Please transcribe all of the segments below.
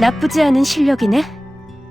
나쁘지 않은 실력이네.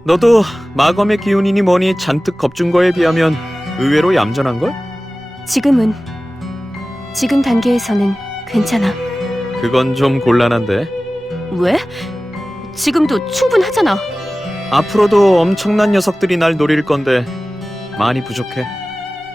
너도 마검의 기운이니 뭐니 잔뜩 겁준 거에 비하면 의외로 얌전한걸? 지금은 지금 단계에서는 괜찮아. 그건 좀 곤란한데 왜? 지금도 충분하잖아. 앞으로도 엄청난 녀석들이 날 노릴 건데 많이 부족해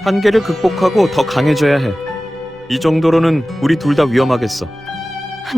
한계를 극복하고 더 강해져야 해이 정도로는 우리 둘 다 위험하겠어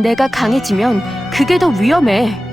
내가 강해지면 그게 더 위험해.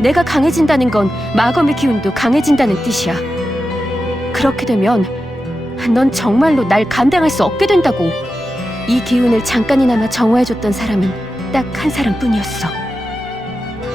내가 강해진다는 건 마검의 기운도 강해진다는 뜻이야. 그렇게 되면 넌 정말로 날 감당할 수 없게 된다고. 이 기운을 잠깐이나마 정화해줬던 사람은 딱 한 사람뿐이었어.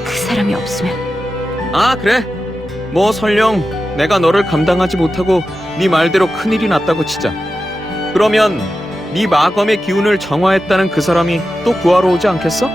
그 사람이 없으면 아 그래 뭐 설령 내가 너를 감당하지 못하고 네 말대로 큰일이 났다고 치자 그러면 네 마검의 기운을 정화했다는 그 사람이 또 구하러 오지 않겠어?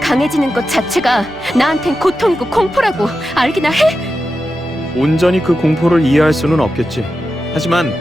강해지는 것 자체가 나한텐 고통이고 공포라고. 알기나 해? 온전히 그 공포를 이해할 수는 없겠지. 하지만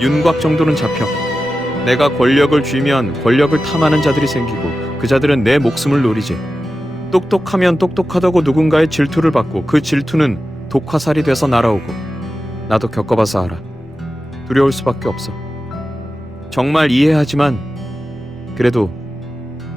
윤곽 정도는 잡혀. 내가 권력을 쥐면 권력을 탐하는 자들이 생기고 그 자들은 내 목숨을 노리지. 똑똑하면 똑똑하다고 누군가의 질투를 받고 그 질투는 독화살이 돼서 날아오고. 나도 겪어봐서 알아. 두려울 수밖에 없어. 정말 이해하지만 그래도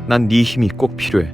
난 네 힘이 꼭 필요해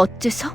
어째서?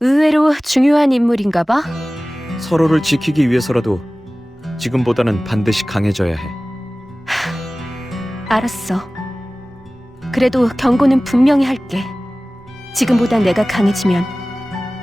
의외로 중요한 인물인가 봐. 서로를 지키기 위해서라도 지금보다는 반드시 강해져야 해 알았어. 그래도 경고는 분명히 할게. 지금보다 내가 강해지면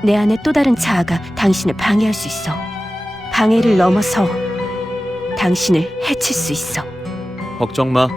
내 안에 또 다른 자아가 당신을 방해할 수 있어. 방해를 넘어서 당신을 해칠 수 있어. 걱정 마.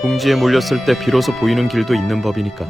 궁지에 몰렸을 때 비로소 보이는 길도 있는 법이니까.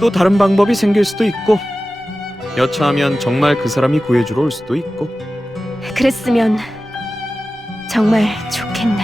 또 다른 방법이 생길 수도 있고, 여차하면 정말 그 사람이 구해주러 올 수도 있고. 그랬으면 정말 좋겠다.